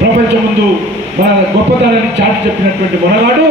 ప్రపంచం ముందు మన గొప్పతనాన్ని చాటి చెప్పినటువంటి మొనగాడు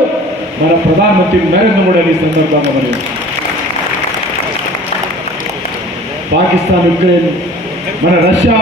మన ప్రధానమంత్రి నరేంద్ర మోడీ అని ఈ సందర్భంగా మరి పాకిస్తాన్ ఉక్రెయిన్ మన రష్యా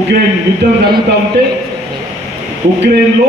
ఉక్రెయిన్ యుద్ధం జరుగుతూ ఉంటే ఉక్రెయిన్లో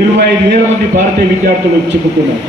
ఇరవై ఐదు వేల మంది భారతీయ విద్యార్థులు చిక్కుకున్నారు.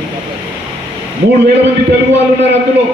మూడు వేల మంది తెలుగు వాళ్ళు ఉన్నారు అందులో.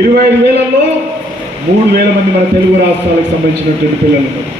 ఇరవై ఐదు వేలలో మూడు వేల మంది మన తెలుగు రాష్ట్రాలకు సంబంధించినటువంటి పిల్లలు ఉన్నారు.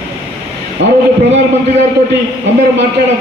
ఆ రోజు ప్రధానమంత్రి గారితో అందరం మాట్లాడడం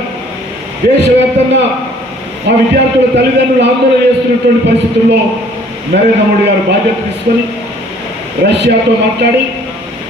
దేశవ్యాప్తంగా ఆ విద్యార్థుల తల్లిదండ్రులు ఆందోళన చేస్తున్నటువంటి పరిస్థితుల్లో నరేంద్ర మోడీ గారు బాధ్యత తీసుకొని రష్యాతో మాట్లాడి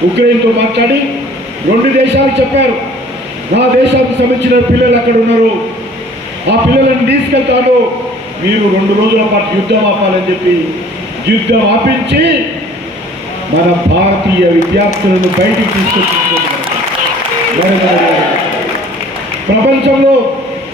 ఉక్రెయిన్తో మాట్లాడి రెండు దేశాలు చెప్పారు. నా దేశానికి సంబంధించిన పిల్లలు అక్కడ ఉన్నారు ఆ పిల్లలను తీసుకెళ్తాను. మీరు రెండు రోజుల పాటు యుద్ధం ఆపాలని చెప్పి యుద్ధం ఆపించి మన భారతీయ విద్యార్థులను బయటికి తీసుకొచ్చింది ప్రపంచంలో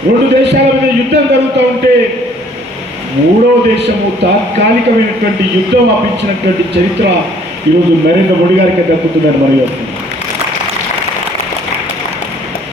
రెండు దేశాల మీద యుద్ధం జరుగుతూ ఉంటే మూడో దేశము తాత్కాలికమైనటువంటి యుద్ధం అప్పించినటువంటి చరిత్ర ఈరోజు నరేంద్ర మోడీ గారికి దక్కుతుందని మరి